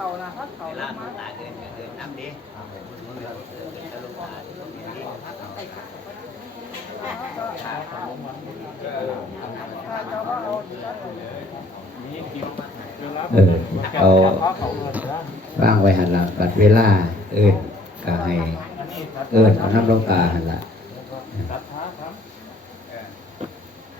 เขานะพักเขาเวลาตาเดินเดินน้ำดีเออเอาว่างไว้หันละบัดเวลา เอิญก็ให้ เอิญเอาน้ำลงตาหันละ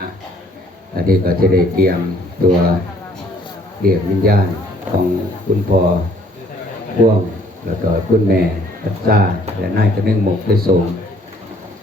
อะอันนี้ก็จะได้เตรียมตัวเรียกวิญญาณ ของคุณพ่อพ่วงแล้วก็คุณแม่ตัดซ่าและนายกระนึงหมกได้ส่ง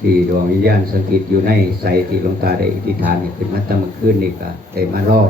ที่ดวงวิญญาณสถิตอยู่ในใสที่หลวงตาได้อธิษฐานนี่ขึ้นมาตั้งมื่อคืนนี่ก็ได้มาล่อ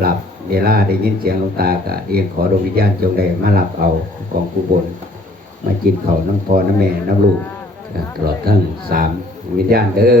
หลับเวลาได้ยินเสียงหลวงตากะเรียงขอดวงวิญญาณจงได้มาหลับเอาของผู้บน มากินเขาน้ำพอน้ำแม่น้ำลูกตลอดทั้งสามวิญญาณเด้อ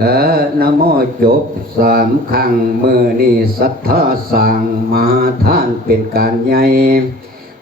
เออนโมจบสามครั้งมือนี่ศรัทธาสั่งมาท่านเป็นการใหญ่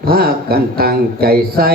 พาคกันตั้งใจใส่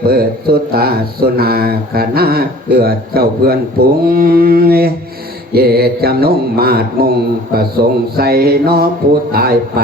เปิดสุตาสุนาคณะเลือดเจ้าเพื่อนพุงเยจำนงมาดมงประสงค์ใส่นอผู้ตายไป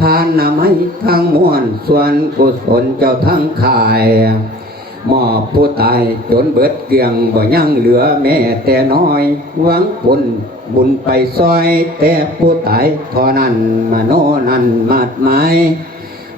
ทานนำให้ทั้งมวลส่วนกุศลเจ้าทั้งขาย มอบผู้ตายจนเบิดเกลียงบ่ยังเหลือแม่แต่น้อยหวังบุญบุญไปซอย แต่ผู้ตายทอนั้นมาโนนันมาดไม้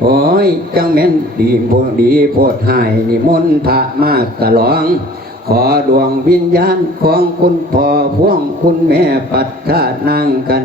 โอ้ย จังแม่นดีโพดีโพดหายนิมนต์พระมาตลอง ขอดวงวิญญาณของคุณพ่อพ่วงคุณแม่ปัดธานางกัน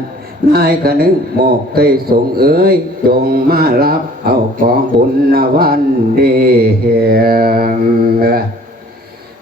นายกนึกโมกเคยส่งเอ้ย จงมารับเอาของบุญนวันดีเหียม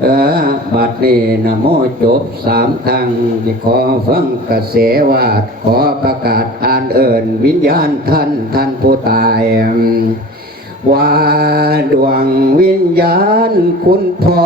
เออบัดนี้นโมจบสามครั้งขอฟังกระแสวาดขอประกาศอ่านเอิญวิญญาณท่านท่านผู้ตายว่าดวงวิญญาณคุณพ่อ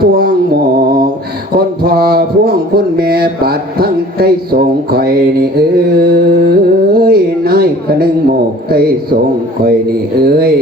พวงหมอก คนพ่อพ่วงคุณแม่ปัดทั้งไต้ส่งคอยนี่เอ้ยนายกระนึงหมกไต้ส่งคอยนี่เอ้ย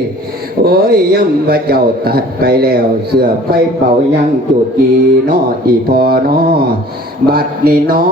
โอ้ยย่ำว่าเจ้าตัดไปแล้ว เสื้อไฟเป่ายังจุดกีนออีพอนอบัดนี่นอ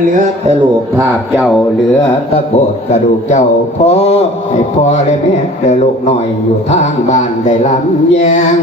เหลือตะลูกภาพเจ้าเหลือตะโบดกระดูกเจ้าพ่อให้พ่อและแม่แต่ลูกหน่อยอยู่ทางบ้านได้ลำแยง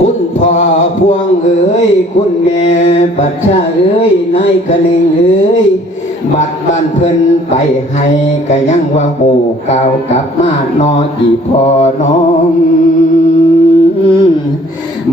คุณพ่อพวงเอ๋ยคุณแม่ปัชชาเอ๋ยนายกระนึงเอ๋ยบัดบ้านเพิ่นไปให้ก็ยังว่าหมู่เก่ากลับมานออีพ่อน้อง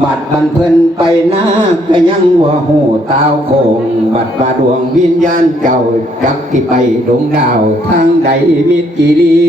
บัดบันเพิ่นไปนาก็ยังว่าหูตาวโคงบัดบาดวงวิญญาณเก่าจักที่ไปดงดาวทางใดมิตรกิรี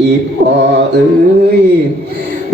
อีพ่อเอ้ย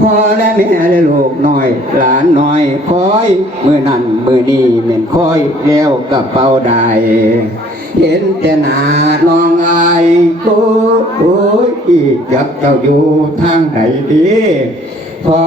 พ่อและแม่และลูกน้อย หลานน้อยคอยมือนั่นมือนี้เหม็นคอยแล้วกับเป่าได้เห็นแต่หนาน้องอายโอ้โอ้ยจักเจ้าอยู่ทางไหนดีพอ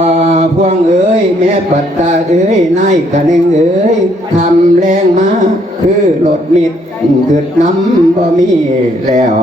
พวงเอ้ยแม่ปัตตาเอ้ยนายกะนึงเอ้ยทำแรงมาคือรถมิดเกิดน้ำบ่มีแล้ว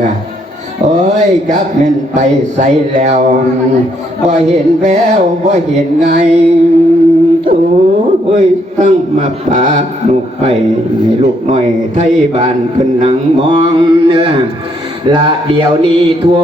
นะ โอ้ยจับมันไปใส่แล้วบ่เห็นแววบ่เห็นไงโอ้ยตั้งมาปาหนุกไปให้ลูกหน่อยไทยบ้านเพิ่นนั่งมองเนื้อละเดี๋ยวนี้ทว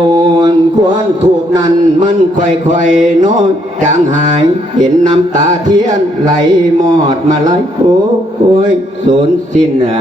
นควรถูกนั้นมันค่อยๆน้ตจางหาย เห็นน้ำตาเทียนไหลหมอดมาไหลโอ้ยสูญสิ้นอะ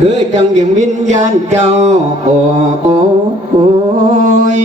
คือจังยังวิญญาณเจ้า โอ้โอ้โอ้ย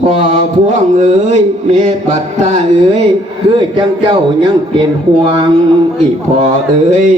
พ่อพวงเอ้ยแม่ปัตตาเอ้ยคือจังเจ้ายังเป็นห่วง อีพ่อเอ้ย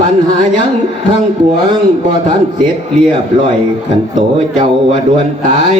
ปัญหายังทั้งปวงบ่ทันเสร็จเรียบร้อยกันโตเจ้าว่าดวนตาย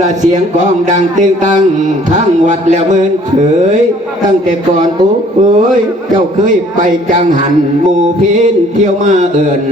ละเสียงกองดังตึงตังทั้งวัดแล้วเมินเฉยตั้งแต่ก่อนโอ้เอ้ยเจ้าเคยไปจังหันหมู่พินเที่ยวมาเอิ่น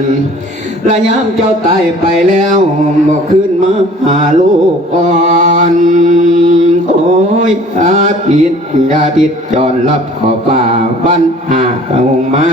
และยามเจ้าตายไปแล้วบ่ขึ้นมาหาลูกอ่อนโอ้ยอาทิตย์ยาทิตย์จอนรับขอป่าบ้านหากระหงมา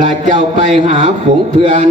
ละเจ้าไปหาฝูงเพื่อน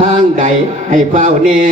ทางใดให้เฝ้าแน่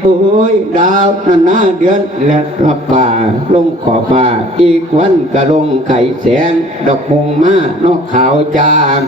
โอ้ยดาวนานาเดือนและรับป่าลงขอป่าอีกวันก็ลงไข่แสงดอกมงมานอกขาวจาง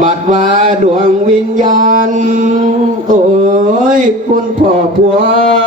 บัดว่าดวงวิญญาณ โอ้ย คุณพ่อพว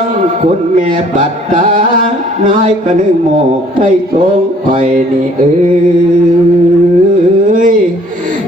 ง คุณแม่ปัตตานายกระนึงโมกไทยทรงไปนี่เอ้ย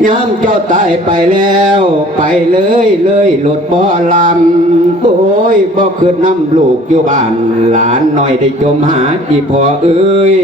ย้ำเจ้าตายไปแล้ว ไปเลยเลยหลุดบ่อลำโอ้ยบ่คืนน้ำลูกอยู่บ้าน หลานหน่อยได้จมหาอีพอเอ้ย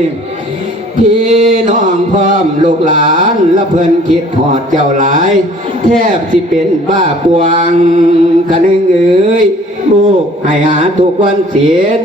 พี่น้องพร้อมลูกหลานและเพิ่นคิดหอดเจ้าหลาย แทบสิเป็นบ้าปวงคะนึงเอ้ยลูกให้หาทุกวันเสียน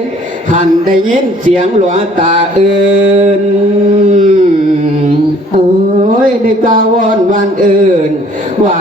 ท่านได้ยินเสียงหลวงตาเอินเอ้ยได้กาวอนวันเอินว่า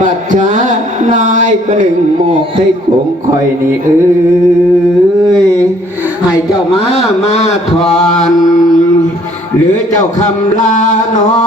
ปัจฉานายก็หนึ่งหมกให้คงคอยนี่เอ้ยให้เจ้ามามาถอนหรือเจ้าคำลานอ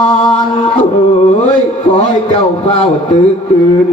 นเอ้ยขอให้เจ้าเฝ้าตื่น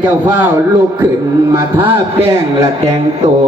เจ้าเฝ้าลุกขึ้นมาท่าแป้งละแต่งตัว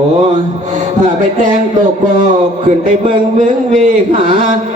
ถ้าไปแต่งตัวก็ขึ้นไปเบิงเบิงเวหา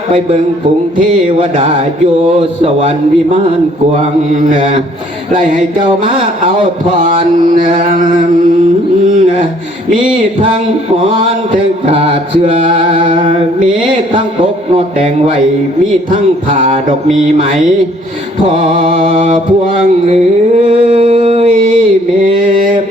ไปเบิงปุงเทวดาโยสวรรค์วิมานกวางไล่ให้เจ้ามาเอาถอนมีทั้งหอนทั้งขาดเสือมีทั้งกกนอแต่งไว้มีทั้งผ่าดอกมีไหม พอพวงเอ้ยเม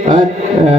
ปัดา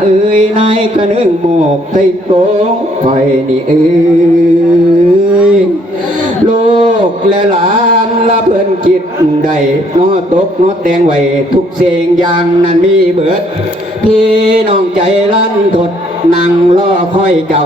เอ้ยนายกระนึงโมกไทยโตงคอยนี่เอ้ยลูกและหลานละเพื่อนคิดได้นอตกนอแตงไว้ทุกเสียงอย่างนั้นมีเบิดพี่น้องใจลั่นทด นั่งรอคอยเก่า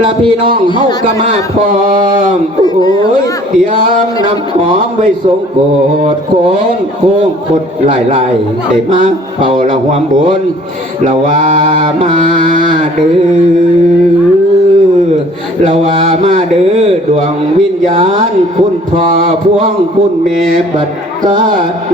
และพี่น้องเฮาก็มาพร้อม โอ้ยเตรียมน้ำหอมไว้สงโกดโคนโค้งคดลายลายๆได้มาเป่าละหวมบุญละว่ามาดื้อ ละวามาเด้อดวงวิญญาณ คุณพ่อพวงคุณแม่บัดตา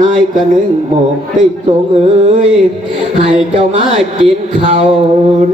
นายกระนึงโมกติดทรงเอ้ยให้เจ้ามากินเข้า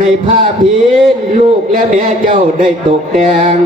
ในผ้าพินลูกและแม่เจ้าได้ตกแต่ง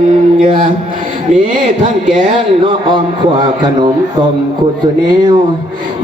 มีทั้งแกงน้อออมขวาขนมต้มขุดสุเนว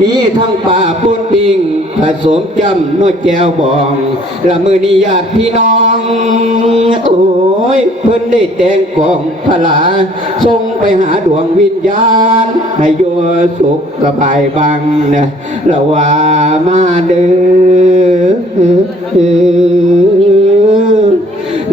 มีทั้งป่าปุ้นปิงผสมจำน้อแจวบอง ละมือนิญาติพี่น้อง โอ้ยเพิ่นได้แต่งกองพลาส่งไปหาดวงวิญญาณให้โยสุขสบายบังนะละว่ามาเด้อ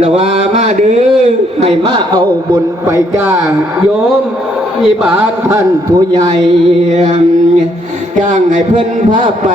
ละว่ามาเด้อให้มาเอาบุญไปจ้างโยม มีบาทท่านผู้ใหญ่จ้างให้เพิ่อนพาไป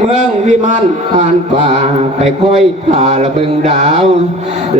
เมืองวิมานผ่านป่าไปค่อยผ่าละเบิงดาว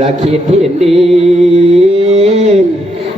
ละคิดเห็นดี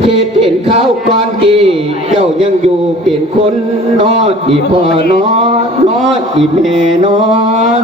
เหตุเห็นข้าก้อนกี่เจ้ายังอยู่เป็นคนนออีพ่อน้อนออีแม่นอ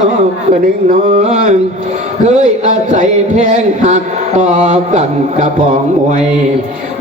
นอกระดึงน้อยเคย อาศัยแพงหักต่อกันกระพองมวย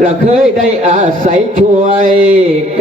และเคยได้อาศัยช่วย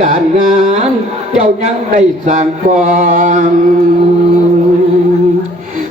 การงาน เจ้ายังได้สร้างความ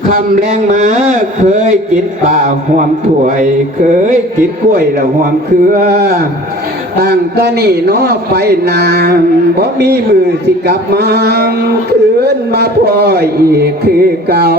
คำแรงมาเคยกินป่าห่วมถวย เคยกินกล้วยละห่วมเครือ ตั้งตะนี่น้อไปนานบ่มีมือสิกลับมาคืนมาพ่ออีกคือเก่า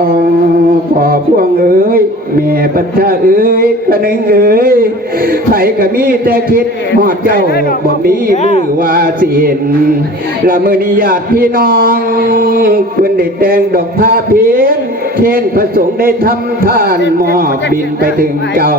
พ่อพวงเอ้ยแม่ปัญชาเอ้ยกระนึงเอ้ยไผก็มีแต่คิดหอดเจ้าบ่มีมือว่าสิเห็นละมือนิญาติพี่น้องเพิ่นได้แต่งดอกผ้าเพียนเทนพระสงฆ์ได้ทำทานมอบบินไปถึงเจ้า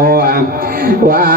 ว่า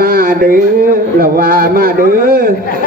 มา เด้อละว่ามาเด้อ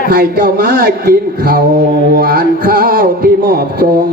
ให้เจ้ามากินข้าวหวานข้าวที่มอบทรง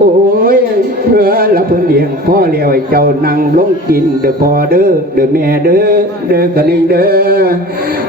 โอ้ยเพื่อละเพื่อนเลี้ยงพ่อเลี้ยวให้เจ้านั่งลงกินเด้อพ่อเด้อเด้อแม่เด้อเด้อกะลิงเด้อ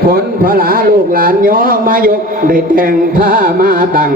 ผลพลาลูกหลานย่อมายกได้แต่งผ้ามาตั้ง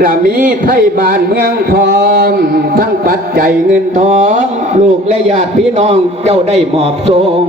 และมีไทยบ้านเมืองพร้อม ทั้งปัจจัยเงินทอง ลูกและญาติพี่น้องเจ้าได้มอบทรง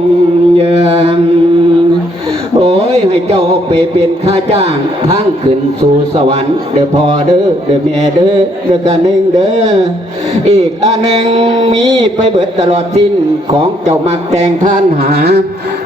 เยิมโอ้ยให้เจ้าไปเป็นค่าจ้างทางขึ้นสู่สวรรค์เด้อพ่อเด้อเด้อแม่เด้อเด้อกันหนึ่งเด้ออีกอันหนึ่งมีไปเบิดตลอดสิ้นของเจ้ามักแต่งท่านหา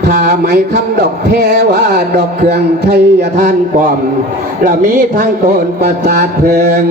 ผ้าไหมคำดอกแพรว่าดอกเครื่องไทยท่านปลอมและมีทั้งโตนประสาทเพิง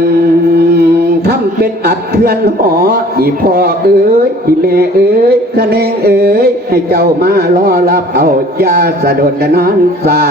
ทำเป็นอัดเทือนหออีพ่อเอ้ยอีแม่เอ้ยคะแนงเอ้ยให้เจ้ามารอรับเอายาสะดนนอนสา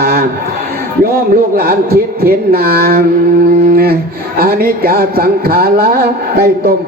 โยมลูกหลานคิดเห็นนามอันนี้จะสังขาระใต้ต้น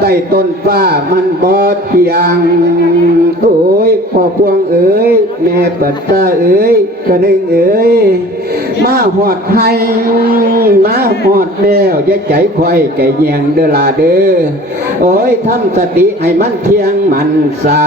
ใต้ต้นฟ้ามันบอดเพียง โอ้ยพ่อพวงเอ้ยแม่ปัตตาเอ้ยกระนึงเอ้ยมาหอดให้มาหอดแล้วอย่าใจควายใจแยงเด้อลาเด้อโอ้ยทำสติให้มันเที่ยงมันสา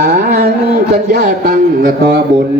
รสัญญาตั้งต่อบุญ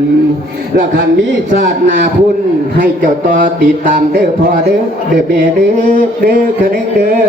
ละคันมีศาสนาพุนให้เจ้าต่อติดตามเด้อพ่อเด้อเด้อแม่เด้อเด้อคะแนนเด้อ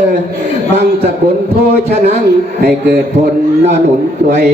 ฟังสกุลโพชนังให้เกิดผลนอนหนุนช่วย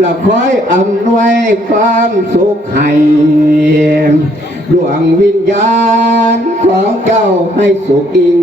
เราคอยอำนวยความสุขให้ดวงวิญญาณของเจ้าให้สุขอิง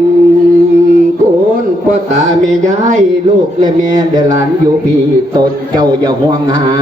คุณพ่อตาแม่ยายลูกและแม่เดลานอยู่พี่ตนเจ้าอย่าห่วงหา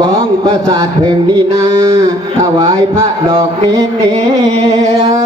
กองประสาทเพลงนี้นาถวายพระดอกเนเน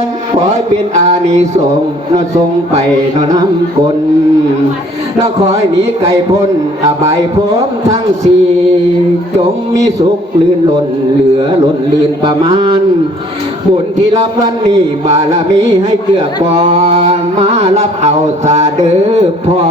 นขอให้เป็นอานิสงส์นทรงไปนน้ำกลแล้วขอให้หนีไก่พ้นอบายพร้อมทั้งสี่จงมีสุขลื่นหล่นเหลือหล่นลื่นประมาณบุญที่รับวันนี้บารมีให้เกื้อปอนมารับเอาสาเด้อพ่อ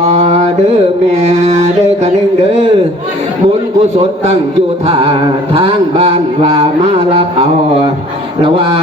เด้อแม่เด้อกันหนึ่งเด้อบุญกุศลตั้งอยู่ท่าทางบ้านว่ามารับเอาละว่า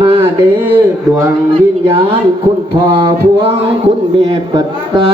มาเด้อดวงวิญญาณคุณพ่อพวงคุณแม่ปัตตา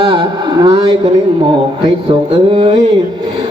นายกระเล่งหมกให้ส่งเอ้ย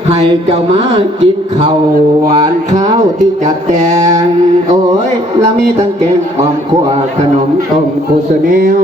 ให้เจ้ามากินข้าวหวานข้าวที่จัดแต่งโอ้ยแล้วมีทั้งแกงอ่อมขั่วขนมต้มกุสเนว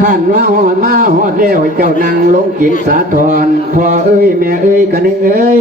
ท่านว่าหอดมาหอดแล้วเจ้านั่งลงกินสาธรพ่อเอ้ยแม่เอ้ยกันเอ้ย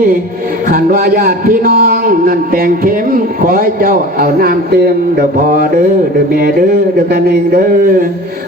ขันว่าญาติพี่น้อง นั่นแต่งเข็มขอให้เจ้าเอาน้ำเติมเด้อพอเด้อเด้อแม่เด้อเด้อกันเองเด้อ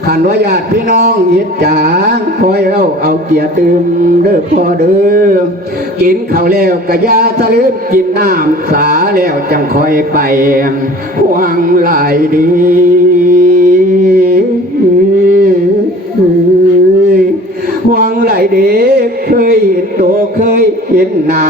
ขันว่าญาติพี่น้องเฮ็ดจางขอให้เราเอาเกียร์เติมเด้อพอเด้อกินข้าวแล้วกะยาสลืมกินน้ำสาแล้วจังคอยไปหวังหลายดีหวังหลายเด็กเคยเห็นตัวเคยเห็นนา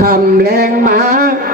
คำแรงมา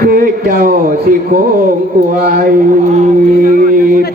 คือเจ้าสิโคงอวย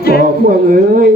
พอพวงเอ้ย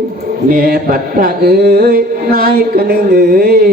แม่ปัตตาเอ้ยนายกระนึงเอ้ย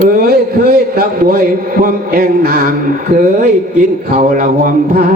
เอ้ยเคย ตักบวยความแองนางเคยกินเข้าละหวมผ้า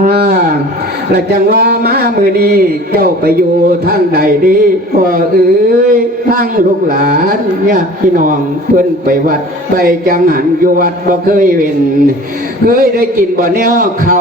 และจังว่ามามือนี้เจ้าไปอยู่ทางใดดีพ่อเอ้ยทางลูกหลานเนี่ยพี่น้องเพิ่อนไปวัดไปจังหันอยู่วัดบ่เคยเว้นเคยได้กินบ่แนวเขา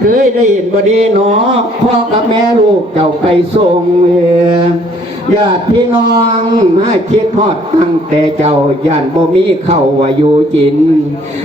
เคยได้เห็นบ่ดีเนาะพ่อกับแม่ลูกเจ้าไปส่งเอ่อ ญาติพี่น้องมาคิดฮอดตั้งแต่เจ้าย่านบ่มีเข้าว่าอยู่กิน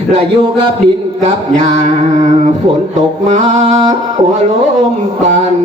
และอยู่กับดินกับหญ้าฝนตกมาหัวลมปัน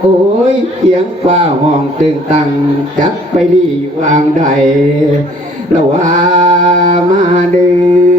โอ้ยเสียงฟ้าห้องตึงตังจักไปดีวางใดแล้วว่ามาเดือ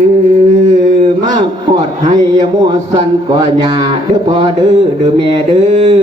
ปอดให้ยมัวสันก่อหญ้าเด้อพ่อเด้อเด้อแม่เด้อ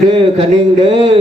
เด้อคะนึงเด้อ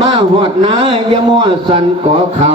มาหอดนายมัวสันก่อเข่า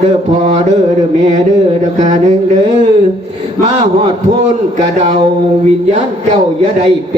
เด้อพ่อเด้อเด้อแม่เด้อเด้อคะนึงเด้อมาหอดพ้นกระเดาวิญญาณเจ้าอย่าได้แป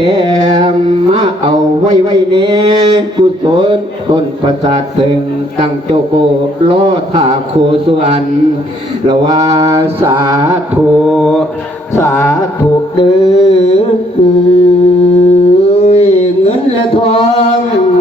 มมาเอาไว้ไว้เน่กุศลต้นประสาทเพึงตั้งโจโกล้อท่าโคสุวรรณละวาสาธุ สาธุเด้อเงินและทอง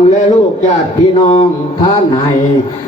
และลูกญาติพี่น้องท่านไหน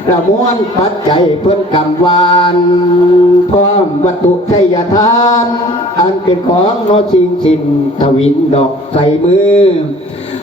ระม้วนปัจจัยเพิ่นกำวานพร้อมวัตถุชัยทาน อันเป็นของนอชิงชินทวินดอกใส่มือ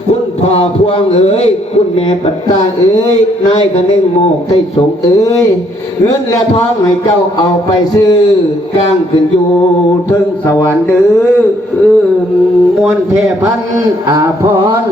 คุณพ่อพวงเอ๋ยคุณแม่ปัตตาเอ๋ยนายกระนึงโมกไทยสงเอ๋ยเงินและทองให้เจ้าเอาไปซื้อกลางขึ้นอยู่ถึงสวรรค์เด้อมวลเทพันอาพร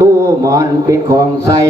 ตู้หมอนเป็นของใส่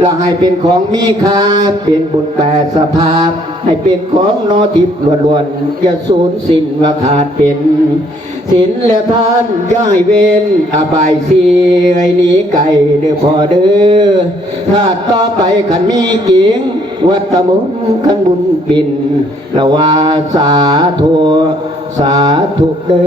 และให้เป็นของมีค่าเป็นบุญแปดสภาพ ให้เป็นของนอทิพย์ล้วนๆอย่าสูญสิ้นว่าขาดเป็น ศีลและทานย่ายเวนอบายสีไอ้นีไก่เดือพอเดือถ้าต่อไปขันมีกิงวัดตะมุนขันบุญบินละวาสาธุสาธุเดื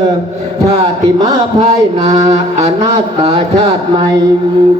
อ ชาติมาภายนาอนาตาชาติใหม่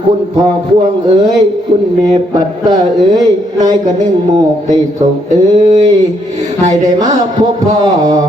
คุณพ่อพวงเอ้ยคุณแม่ปัตตาเอ้ยนายกระนึ่งโมกได้ส่งเอ้ยให้ได้มาพบพ่อ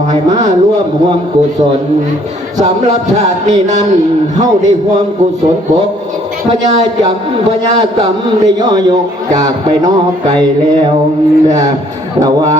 ให้มาร่วมห่วมกุศลสำหรับชาตินี้นั้นเฮาได้ห่วมกุศลปกพญาจำพญาจำได้ย่อยกจากไปนอกไกลแล้วนะแต่ว่า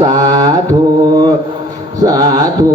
สาธุ สาธุ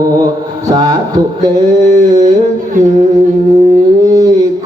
สาธุเด้อ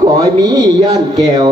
ขอให้มีย่านแก้ว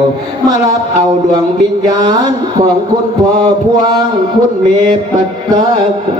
มารับเอาดวงวิญญาณของคุณพ่อพวง คุณเมปัตตา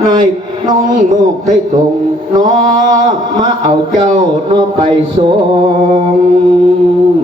นายน้องโมกไทยตรงน้อมาเอาเจ้าน้อไปส่ง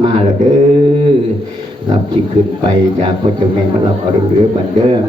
มาล้วเด้อรับจิขึ้นไปจากพระเจ้าแม่มารับเอาเรือบันเดิม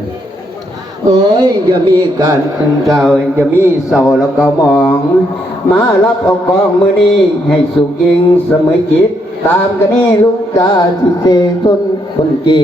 เอ้ยอย่ามีการตึงเจ้าอย่ามีเศร้าแล้วก็มอง มารับเอากองมือนี้ให้สุขยิงเสมอจิต ตามกันนี่ลุงกาสิเซทนคนจี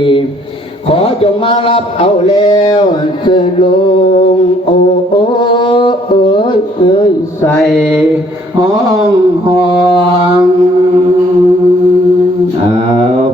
ขอจงมารับเอาแล้วเสิลงโอ้โอ้เอ้ยเอ้ยใส่ห้องห้อง เอา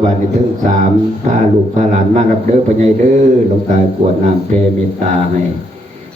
บัดนี้ถึงสามพาลูกพาหลานมารับเด้อปัญญาเด้อหลวงตากวดน้ำเพเมตตาให้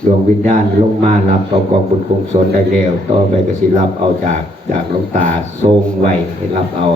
ดวงวิญญาณลงมารับเอากองบุญกงสนได้แล้วต่อไปก็สิรับเอาจากจากหลวงตาทรงไว้ให้รับเอา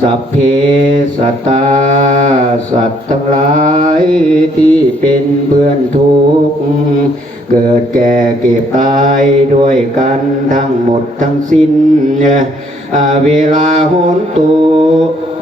สัพเพสัตตาสัตว์ทั้งหลายที่เป็นเพื่อนทุกข์ เกิดแก่เก็บตายด้วยกันทั้งหมดทั้งสิ้นอ่าเวลาโหนตู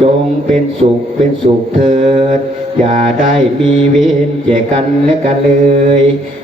จงเป็นสุขเป็นสุขเถิด อย่าได้มีเวรแก่กันและกันเลย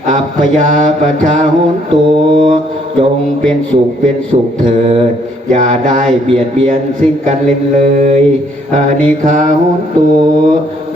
อัปพยาประชาโหนตัวจงเป็นสุขเป็นสุขเถิด อย่าได้เบียดเบียนซึ่งกันเล่นเลยอานิคาโหนตัว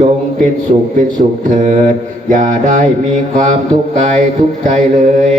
จงเป็นสุขเป็นสุขเถิด อย่าได้มีความทุกข์กายทุกข์ใจเลย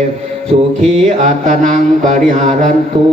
สุขีอัตนังปริหารันตุ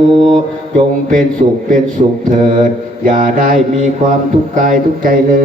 จงเป็นสุขเป็นสุขเถิด อย่าได้มีความทุกข์กายทุกข์ใจเล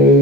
ย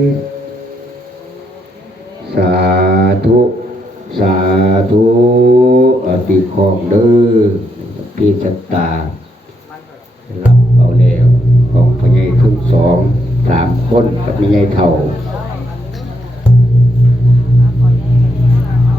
ธุ สาธุอติของเด้อพี่สตารับเอาแล้วของพญายทั้งสองสามคนกับพญายเท่า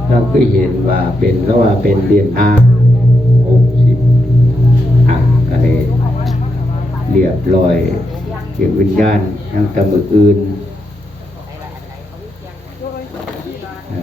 เราก็เห็นว่าเป็นแล้วว่าเป็นเดือนห้าหกสิบเรียบร้อยเกี่ยววิญญาณยังตะมืออื่นเอ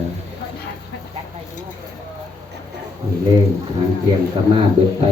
อ มีเล่นทางเตรียมกระมาเบิดไป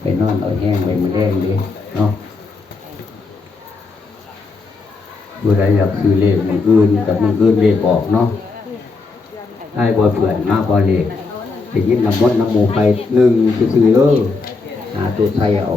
ไปนอนเอาแห้งไปมาแดงดิเนาะบุได้อยากซื้อเลขมืออื่นกับมืออื่นเลขออกเนาะได้บ่เผื่อนมาบ่เลขไปยินน้ำมดน้ำหมูไปหนึ่งซื้อเลยหาตัวไทยเอา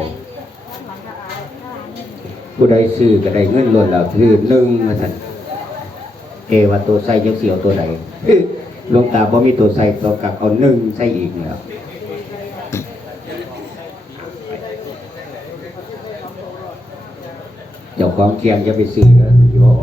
ผู้ใดซื้อก็ได้เงินล้วนแล้วซื้อหนึ่งมาสั่นเอว่าตัวใส่ยังเสียวตัวใดห ลวงตาบ่มีตัวใส่ตัวกับเอาหนึ่งใส่อีกแล้วเจ้าของเคียงจะไปซื้อแล้วอยู่อ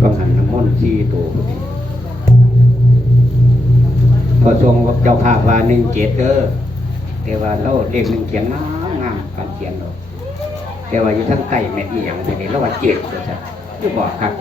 ก็หันน้ำมนต์ที่ตัวพอทรงเจ้าภาพว่าหนึ่งเจ็ดเด้อแต่ว่าเราเรียกหนึ่งเขียนงามงามการเขียนเรา แต่ว่าอยู่ทั้งใต้แม่นอีหยังนี่เราว่าเจ็ดเด้อจ้ะอยู่บอกครับ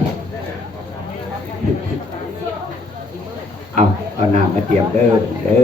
เอาเอาน้ำมาเตรียมเด้อเด้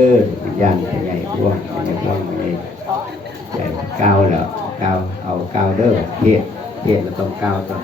อย่านใหญ่พวงใหญ่พวงใหญ่ใหญ่กาวแล้วกาวเอากาวเด้อเทียดเทียดเราต้องกาวต้อง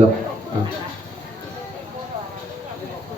ลบเอา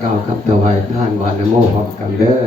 กาวครับถวายท่านวานโมพร้อมกันเด้อ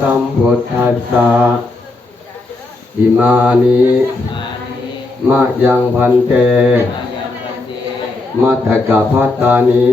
สัมพุทธัสสะอิมานิมะยังพันเตมัทธกะพัตตานิ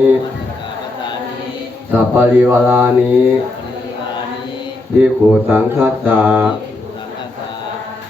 สัปปริวาลานิพิกขุสังคัสสะ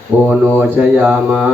โอโนชยามะ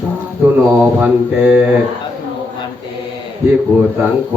สาธุโนพันเตพิกขุสังโฆ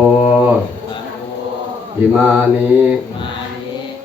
อิมานิ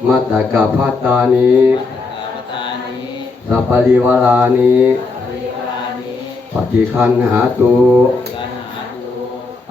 มัตตกะพัตตานิ สัปปริวาลานิปฏิคันหาตุ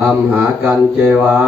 อัมหากันเจวา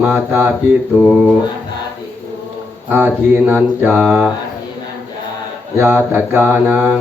มาตาปิตุอาทีนันจายาตกานัง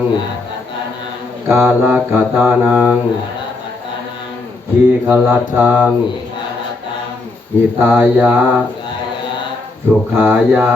กาลกตานัง ทีขลัตตังหิตายะ สุขายะ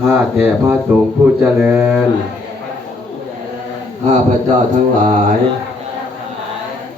ข้าแต่พระสงฆ์ผู้เจริญ ข้าพระเจ้าทั้งหลาย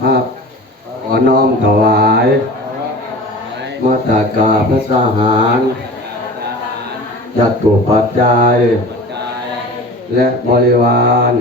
ข้าขอน้อมถวายมาตากาพระสหารจัตุปัจจัย และบริวาร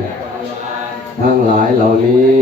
ทั้งหลายเหล่านี้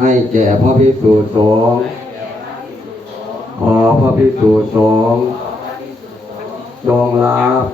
ให้แก่พระภิกษุสงฆ์ขอ พระภิกษุสงฆ์จงรับ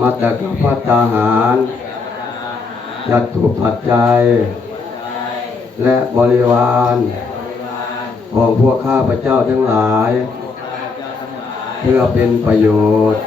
มาตากพัตตาหารจัตุปัจจัย และบริวาร ของพวกข้าพระเจ้าทั้งหลาย เพื่อเป็นประโยชน์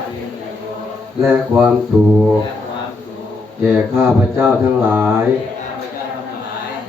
และความสุขแก่ข้าพระเจ้าทั้งหลาย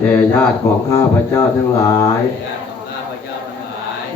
แก่ญาติของข้าพระเจ้าทั้งหลาย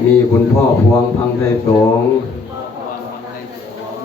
มีคุณพ่อพวงพังไทยสงฆ์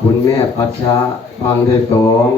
คุณแม่ปัชชาพังไทยสงฆ์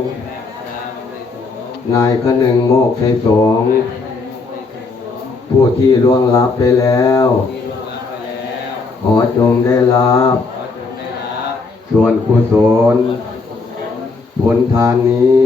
นายขนึงโมกไทยสงฆ์ผู้ที่ล่วงลับไปแล้ว ขอจงได้รับ ส่วนกุศลผลทานนี้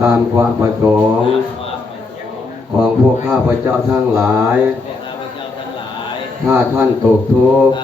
ตามความประสงค์ของพวกข้าพระเจ้าทั้งหลาย ถ้าท่านตกทุกข์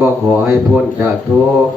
ก็ขอให้พ้นจากทุกข์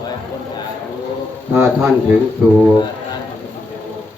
ถ้าท่านถึงสุข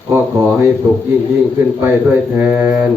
ก็ขอให้สุขยิ่งยิ่งขึ้นไปด้วยเทน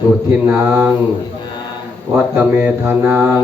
สุทินังวัตเมธานัง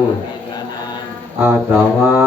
อาสาวะ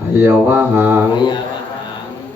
พยวะหัง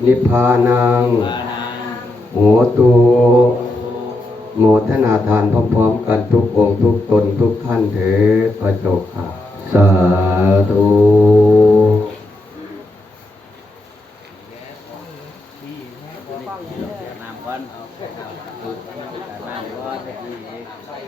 นิพพานังโหตุ โมทนาทานพร้อมๆกันทุกองค์ทุกตนทุกท่านเถิดพระเจ้าค่ะ สาธุน้ำก้อนเอาน้ำก้อนที่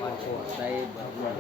ก้อนโคตรใส่เบิด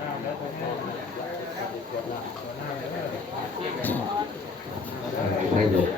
ไทยหยก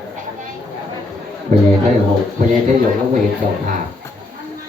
พญายไทยหกพญายไทยหยกแล้วก็เห็นเจ้าภาพ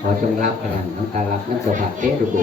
ขอจงรับกันน้ำตารับนั่นเจ้าภาเต๊ะดูดู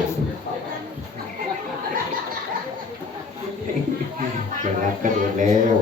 จะรับกระโดดแล้ว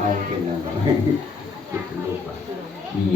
เอาเป็นอะไรคิดลูก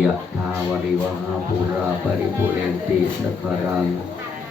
ยะทาวริวหาภูราปริปุเรนติสักรัง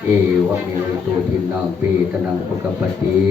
เอวะเมวะตุทินังเปตนังปกปติ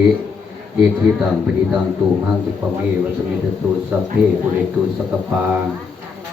เยทิตังปฏิตังตุมหังคิปเมวะสมิตตุสัพเพปุเรตุสกกปา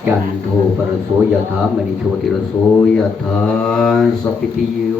จันโทปรโสยถามณิโชติรโสยถาสัพพิติโย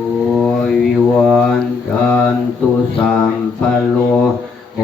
วิวันจันตุสัมภโลโค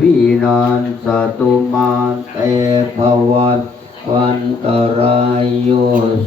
วินันสตุมาเตภวันวันตรายโย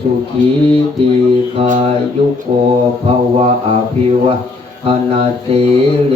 สุขีติคายุโกภวะอภิวะอนาเตเล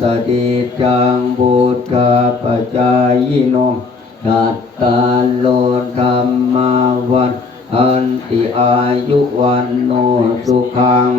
สเดจังบุตตาปจายโน ตัตตาโลธรรมาวันอันติอายุวันโนสุขัง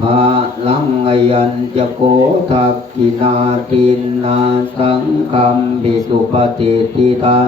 ภาลังยัญจะโกทักกินาตินนาสังคัมบิสุปฏิทิตา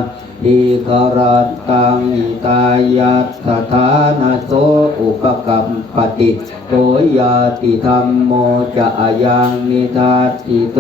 อิกรัตตังอิตายัตสถานาโสอุปกัมปติโตยาติธรรมโมจะอายังนิทัสสิโต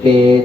เป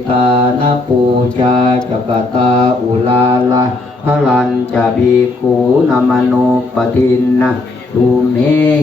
ตานปูชาจักตาอุลาลาพลันจะบีกูนามโนปทินนะตุเม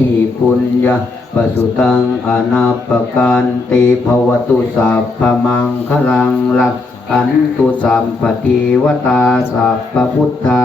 หิปุญญาปสุตังอนาปการติภวตุสัพพมังคลังลักขันตุสัมปติวตาสัพพพุทธา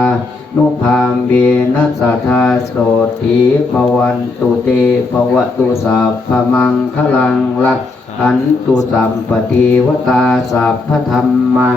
นุภามเบนัสทธาโสถีภวันตุเตภวตุสัพพมังคลังลัก ขันตุสัมปติวตาสัพพธรรมา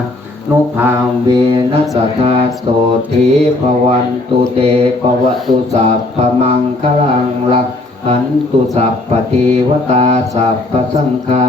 นุภาเวนัสทธาโสถีภวันตุเตภวตุสัพพมังคลังลักขันตุสัพปฏิวตาสัพพสังคา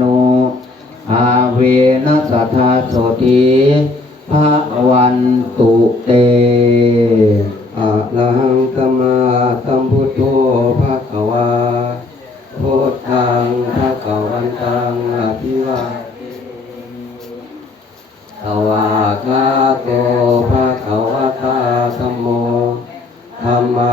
นุอาเวนัสทธาโสติภะวันตุเต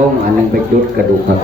จุดอันหนึ่งอันนึงไปจุดกระดูกครับ